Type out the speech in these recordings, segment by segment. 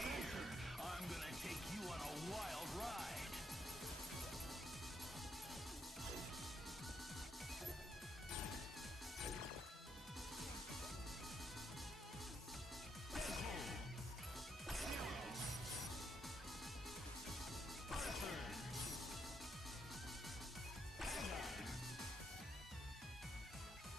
Here, I'm gonna take you on a wild ride.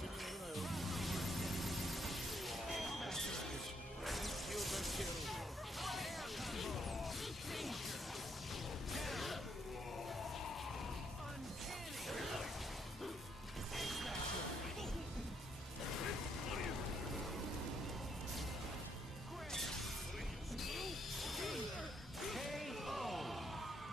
Shut up.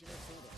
Down. 楽しめそうだ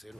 cero.